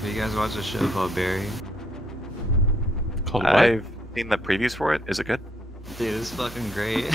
Have you guys watched a show called Barry? Called what? I've seen the previews for it. Is it good? Dude, it's fucking great.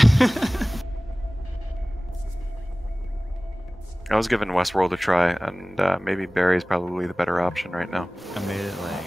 I was given Westworld a try, and uh, maybe Barry is probably the better option right now. I made it like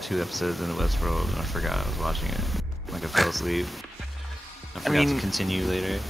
two episodes into Westworld and I forgot I was watching it. Like I fell asleep. I forgot mean- to continue later.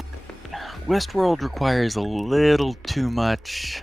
Westworld requires a little too much.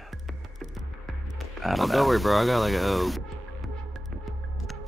I Oh, don't don't worry, bro. I got like a. Oh,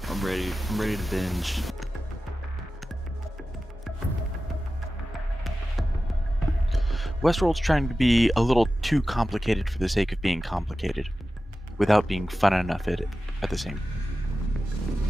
I'm ready. I'm ready to binge. Westworld's trying to be a little too complicated for the sake of being complicated, without being fun enough at it at the same.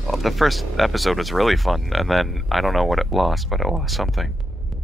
Well, the first episode was really fun, and then I don't know what it lost, but it lost something.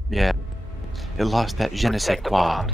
Yeah, it lost that je ne sais quoi.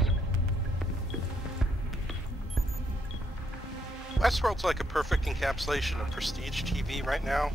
Westworld's like a perfect encapsulation of prestige TV right now,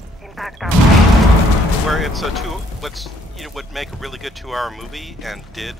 where it's a two. What's you know would make a really good two-hour movie and did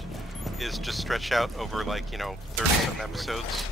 is just stretch out over like you know 30 some episodes.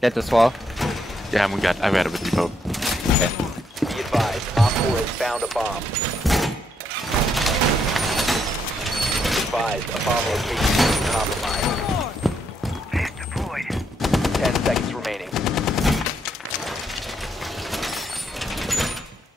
Get this wall. Yeah, we got. I've got it with you both. Be advised, Op 4 has found a bomb. Be advised, a bomb location is compromised. Flash deployed. 10 seconds remaining.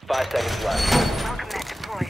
5 seconds left. Welcome net deployed.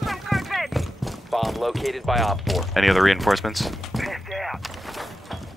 Bomb card ready. Bomb located by Op 4. Any other reinforcements? Blast out.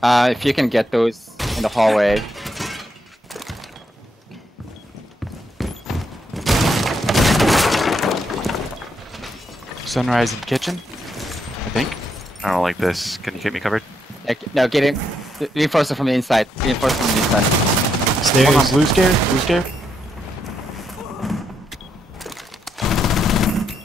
Uh, if you can get those in the hallway. Sunrise and kitchen. I think. I don't like this. Can you keep me covered? Yeah, no, get in. Reinforce it from the inside. Reinforce it from the inside. Hold on, blue scare. Blue scare.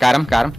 Got him, got him.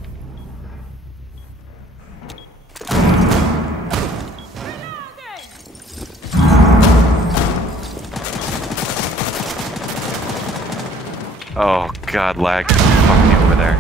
Oh god, lag. Fuck me over there.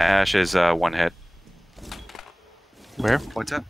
Ash is uh, one hit. Where? What's up?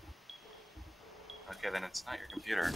Okay, then it's not your computer.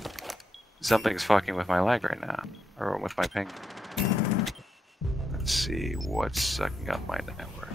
Something's fucking with my lag right now. Or with my ping. Let's see what's sucking up my network.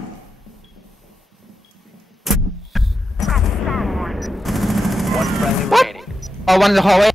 One friendly remaining. Oh, one in the hallway.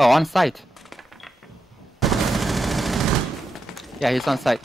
Oh, on site. Yeah, he's on site.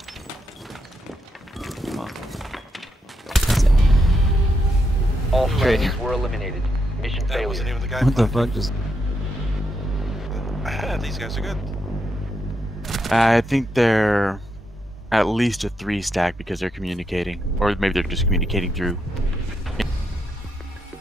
All Great. friendlies were eliminated. Mission That wasn't failure. even the guy. What the fuck just. These guys are good. I think they're at least a three stack because they're communicating, or maybe they're just communicating through.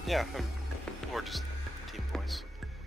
Yeah, um, or just team voice.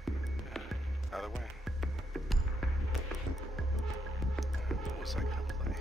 Uh, either way. What was I gonna play?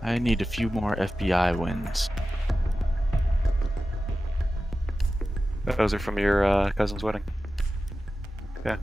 I need a few more FBI wins. Those are from your uh, cousin's wedding. Yeah.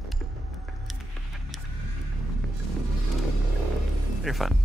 You're fine.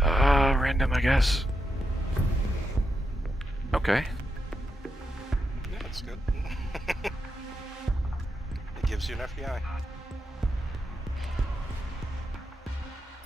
Uh, random, I guess. Okay. Yeah, that's good. it gives you an FBI.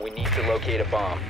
We need to locate a bomb.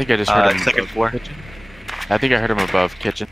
Think I just heard Uh, him second above floor. Kitchen. I think I heard him above kitchen.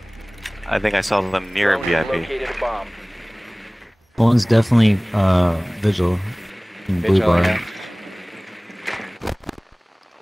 I think I saw them near Drone VIP. located a bomb. One's definitely uh, Vigil in Blue Vigil, Bar. yeah.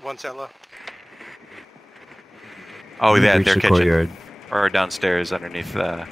One Ella. Oh, yeah, Reach their the kitchen. courtyard. Or downstairs underneath the.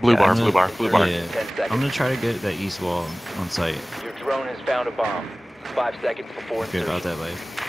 Blue Yeah, bar, I'm blue gonna- bar, blue bar. Yeah. I'm gonna try to get that east wall on site. Your drone has found a bomb. Five seconds before Good about that life.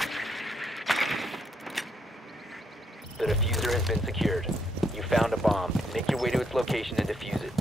The diffuser has been secured. You found a bomb. Make your way to its location and defuse it.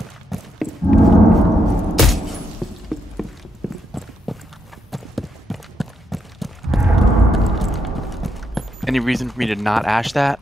Any reason for me to not ash that?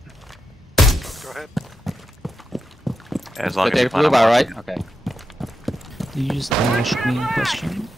Go ahead. As long But as they you plan blue on bar, watching right? Okay. Did you just ask me a question?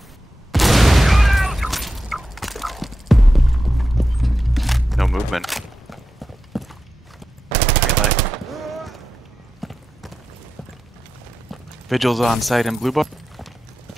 Vigils on site in Blue Bar.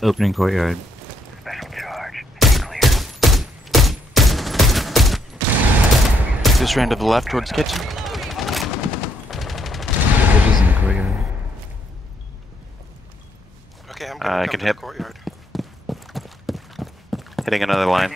Opening courtyard. Special charge. Clear. Just ran to the left towards kitchen. Vigils in the courtyard. Okay, I'm Uh, gonna I come can to hit. the courtyard. Hitting another line.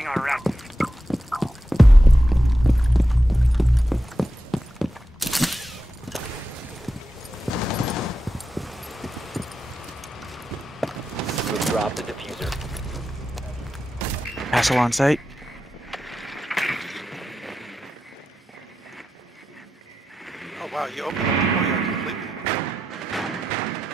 Castle on site. Oh wow, you opened up the courtyard completely.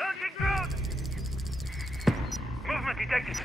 Launching drone! Movement detected.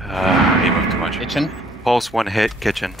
Uh, he moved too much. Kitchen. Pulse one hit kitchen.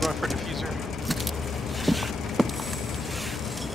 Going for diffuser.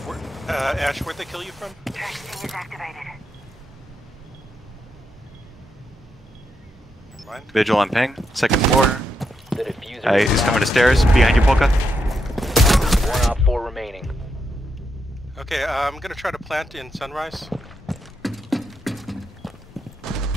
Where, uh, Ash, where'd they kill you from? Testing is activated. Mind. Vigil on ping. Second floor. The diffuser Uh, he's coming to stairs. Behind you, Polka. One op four remaining. Okay, uh, I'm gonna try to plant in Sunrise.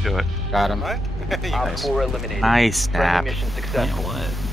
Do it. Got him. Mind? You Op four eliminated. Nice Friendly snap. mission Yeah, successful. what? Thanks.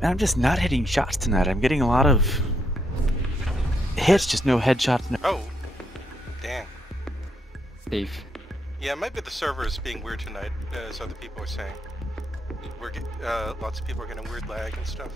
I'm just not hitting shots tonight. I'm getting a lot of hits, just no headshots. No. Oh, damn. Steve. Yeah, it might be the servers being weird tonight, as other people are saying. We're get, uh, lots of people are getting weird lag and stuff.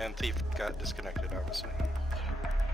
And Thief got disconnected, obviously.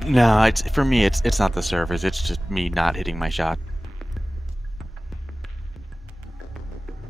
No, it's for me. It's it's not the servers. It's just me not hitting my shot.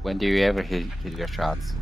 When do you ever hit, hit your shots?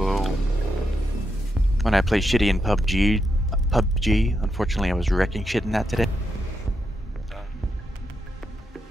Boom. When I play shitty in PUBG, PUBG. Unfortunately, I was wrecking shit in that today.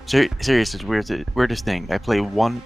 Ser- serious, it's weird. The weirdest thing. I play one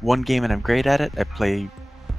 one game and I'm great at it. I play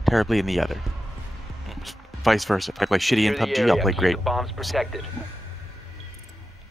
terribly in the other. Vice versa. If I play shitty in PUBG, I'll play great. Bombs protected.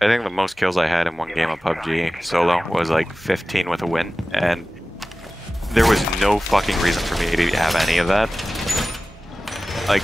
I think the most kills I had in one game of PUBG solo was like 15 with a win, and there was no fucking reason for me to have any of that. Like,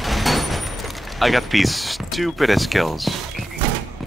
I got these stupidest kills.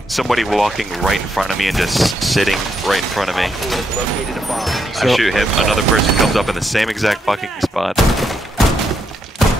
Somebody walking right in front of me and just sitting right in front of me. Op four has located a bomb. I shoot him, another person comes up in the same exact fucking spot.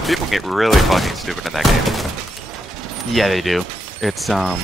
People get really fucking stupid in that game. Yeah, they do. It's um.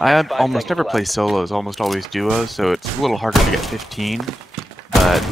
I almost never play solos. Almost always duos, so it's a little harder to get 15. But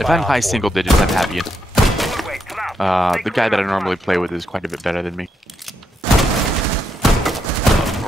if I'm high single digits, I'm happy. Wait, come out. Uh, the guy that I normally play with is quite a bit better than me. For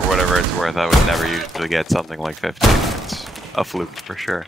whatever it's worth, I would never usually get something like 15. It's a fluke for sure.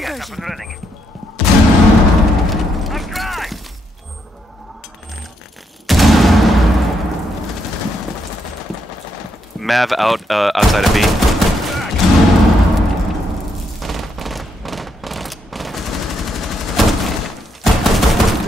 Diversion. and. I'm dry. Mav out uh, outside of B.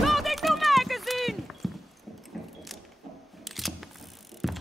Loading new magazine!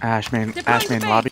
Ashman, Ashman lobby.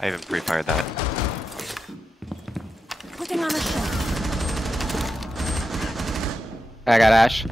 I even pre-fired that. Putting on a show. I got Ash.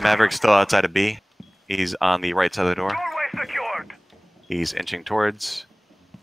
Maverick's still outside of B. He's on the right side of the door. He's inching towards,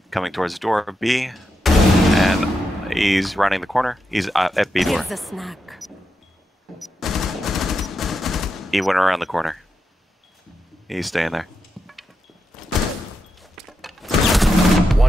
coming towards the door of B, and he's rounding the corner. He's uh, at B door. Here's a snack. He went around the corner. He's staying there.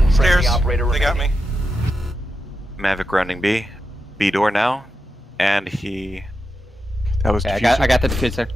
One Stairs. operator They got me. remaining. Maverick rounding B. B door now. and he That was Okay, I got, I diffuser. got the diffuser.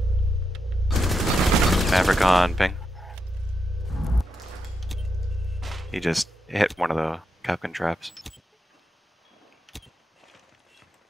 Maverick on ping. He just hit one of the Kapkan traps.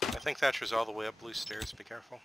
I think Thatcher's all the way up blue stairs. Be careful.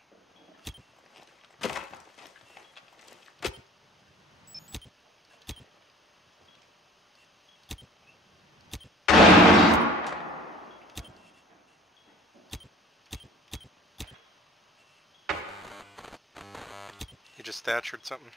He just Thatchered something.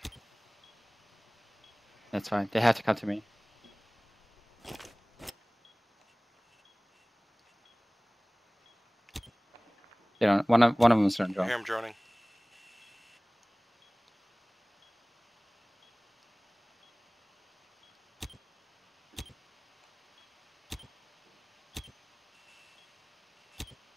That's fine. They have to come to me. They don't. One of one of them is on I hear him droning.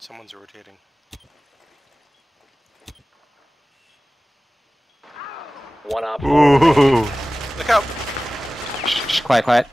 Someone's rotating. One op. Ooh. Look out! Shh, quiet, quiet.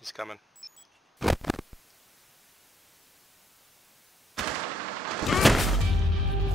He's coming.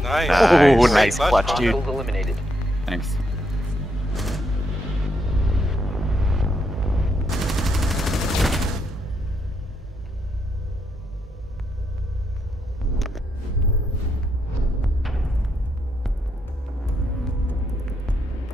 Nice. Nice. Ooh, Nice. nice Clutch. clutch, dude.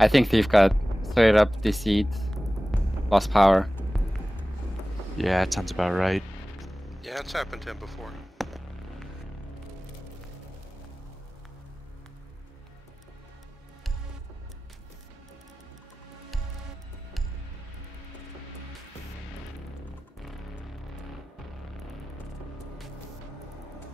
I think they've got straight up deceit, lost power. Yeah, that sounds about right. Yeah, it's happened to him before.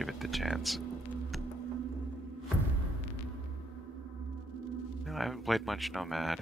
Give it the chance. No, I haven't played much Nomad.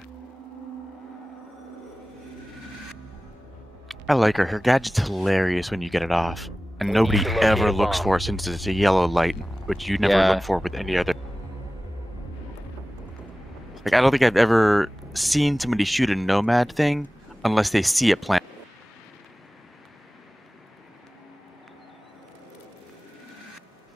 I like her. Her gadget's hilarious when you get it off. And nobody need to locate ever a looks bomb. for it since it's a yellow light, which you never Yeah. look for with any other. Like, I don't think I've ever seen somebody shoot a nomad thing unless they see it plant.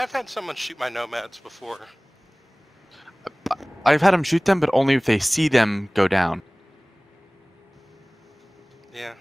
I've had someone shoot my nomads before. I've had them shoot them, but only if they see them go down. Yeah.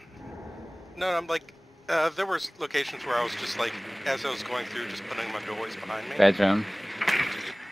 No, I'm like, uh, there was locations where I was just like, as I was going through, just putting my doors behind me. Bedroom.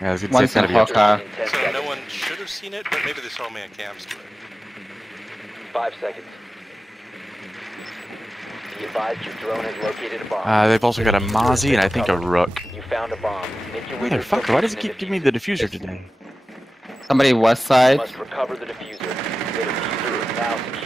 Yeah, I was gonna One's say, in it's gotta be up- Hawk. In 10 So no one should have seen it, but maybe they saw me on cams. Five seconds. Be advised your drone has located a bomb. Uh, they've also got a The diffuser Mozzie and I think a. Rook. You found a bomb. Make your way to its Motherfucker, why does he location keep giving me the diffuser today? Somebody west You side. must recover the diffuser. The diffuser is now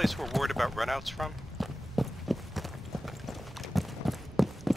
place we're worried about runouts from?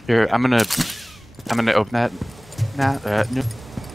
Here, I'm gonna, I'm gonna open that. Now, uh, no.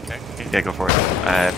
Okay. Yeah, go for it. Uh,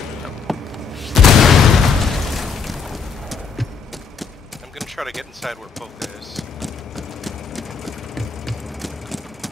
I'm gonna try to get inside where Polka is.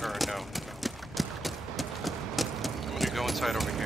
Or no, no. I'm gonna go inside over here.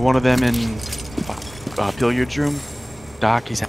one of them in uh, uh billiards room. Doc, he's.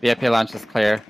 VIP lounge is clear.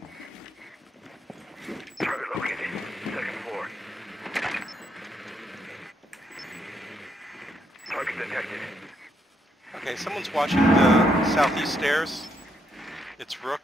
Someone's watching the southeast stairs. It's Rook.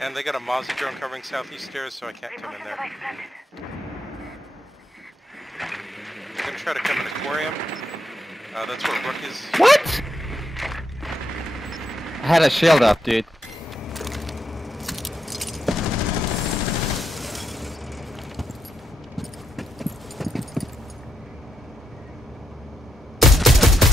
And they got a Mozzie drone covering southeast stairs, so I can't come in there. I'm gonna try to come in aquarium. Uh, that's where Rook is. What? I had a shield up, dude.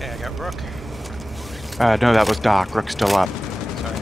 Okay, I got Rook. Uh, no, that was Doc. Rook's still up. Sorry.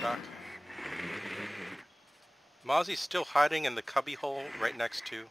Doc. Mozzie's still hiding in the cubby hole right next to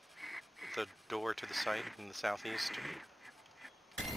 the door to the site in the southeast. Just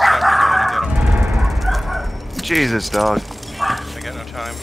have to go in and get him. Jesus, dog. I got no time.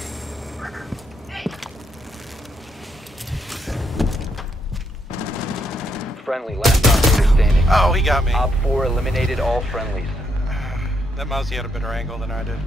Friendly, last operator standing. Oh, he got me. Op 4 eliminated all friendlies. That Mozzie had a better angle than I did.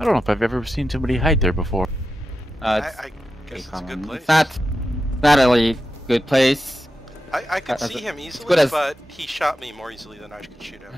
I don't know if I've ever seen somebody hide there before. Uh, I, it's, I guess it's a good place. It's not, not a really good place. I, I could uh, see him easily, as- but he shot me more easily than I could shoot him.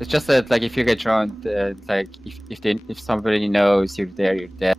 It's just that like if you get droned, uh, like if if they, if somebody knows you're there, you're dead.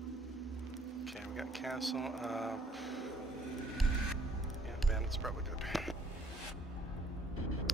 Okay, we got castle. Uh, yeah, bandit's probably good.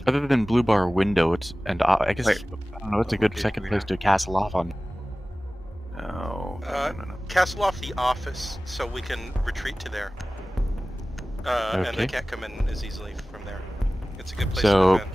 Other than Blue Bar window, it's and uh, I guess Wait. I don't know. It's a good Okay, second place to castle off on. No. Uh, no, no, no. Castle off the office so we can retreat to there. Uh, and they can't come in as easily from there. It's a good place So- to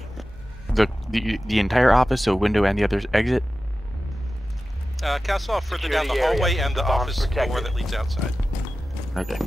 The, the the entire office, so window and the other exit. Uh, castle off further Secure down the the area. hallway and the The bomb's office door that leads outside. Okay.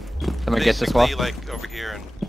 Someone get this wall. Basically, like over here and you know,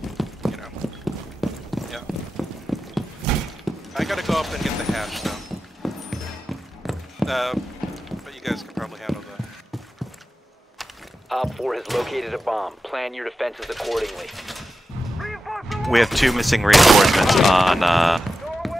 yeah. I gotta go up and get the hatch though. Uh, but you guys can probably handle that. Op 4 has located a bomb. Plan your defenses accordingly. We have two missing reinforcements on, uh,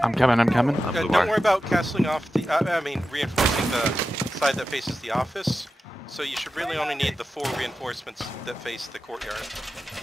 I'm coming. I'm coming. Uh, don't Bar. worry about castling off the. Uh, I mean, reinforcing the side that faces the office. So you should really only need the four reinforcements that face the courtyard.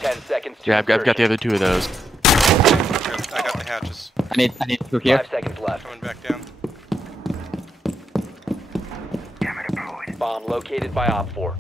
10 seconds Yeah, I've got, I've got the other two of those. Here, I got the hatches I need I need two here. 5 seconds left. coming back down. Bomb located by Op 4.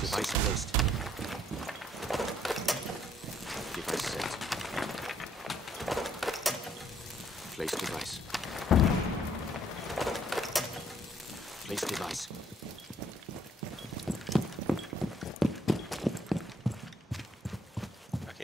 Device placed. Device set. Place device. Place device.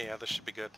Yeah, this should be good.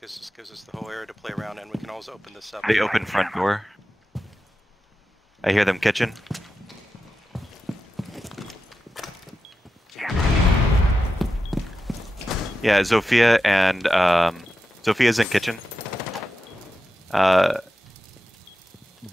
Gives us gives us the whole area to play around in. We can always open this up. They open front door. I hear them kitchen. Yeah, Zofia and um, Zofia's in kitchen. Uh,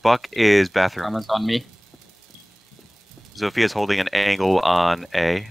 Buck is bathroom. Someone's on me. Zofia's holding an angle on A.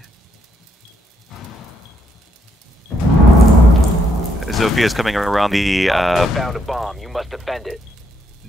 Zofia's coming around the uh, found a bomb. You must defend it.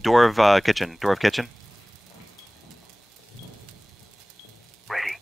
door of uh, kitchen. Door of kitchen. Ready.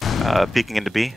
Uh, peeking into B.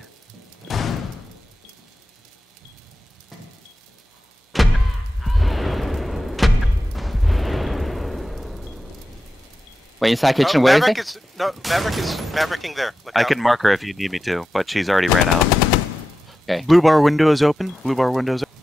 Wait, inside Oh, kitchen. Where is Maverick he? is no Maverick is Mavericking there. Look I out. can mark her if you need me to, but she's already ran out. Okay. Blue bar window is open. Blue bar window is open.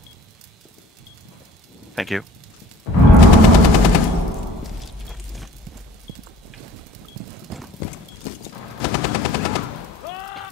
Thank you.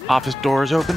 Office door is open.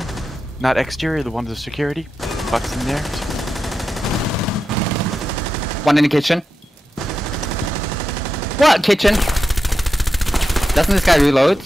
Not exterior, the one to the security. Buck's in there. One in the kitchen. What kitchen? Doesn't this guy reload?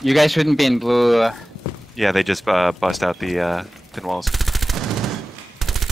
You guys shouldn't be in blue. Uh, Yeah, they just uh, bust out the uh, thin walls.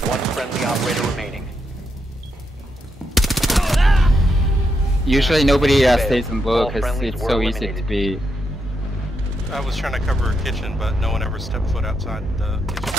One friendly operator remaining. Usually nobody uh, stays in blue All because it's were so easy to be. I was trying to cover a kitchen, but no one ever stepped foot outside the kitchen.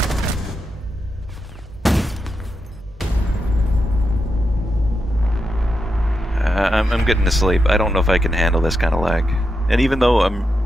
Uh, I'm, I'm getting to sleep. I don't know if I can handle this kind of lag. And even though I'm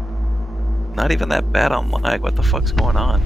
not even that bad on lag, what the fuck's going on?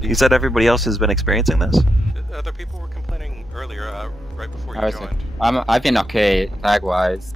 You said everybody else has been experiencing this? Other people were complaining earlier, uh, right before you I joined. I'm, I've been okay lag wise.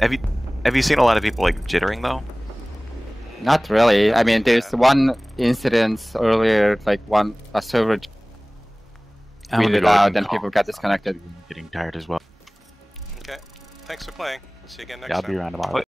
Have you have you seen a lot of people like jittering though? Not really. I mean, there's one incident earlier, like one a server I'm gonna really loud and and people got disconnected. I'm getting tired as well. Okay. Thanks for playing. See you again next Yeah, I'll time. be around tomorrow.